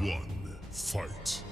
one, fight.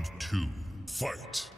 Round two, fight.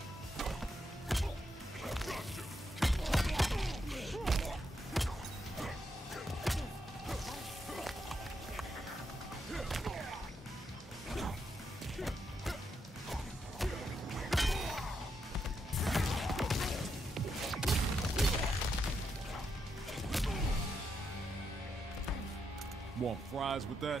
Want fries with that?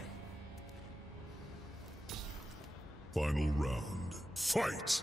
Final round, fight.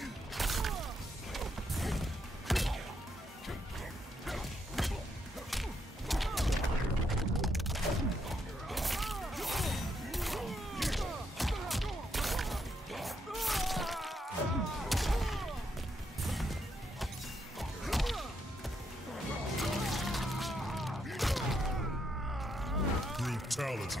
Brutality.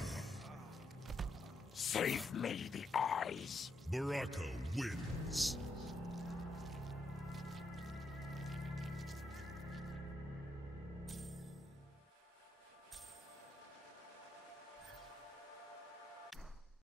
Save me the eyes. Baraka wins.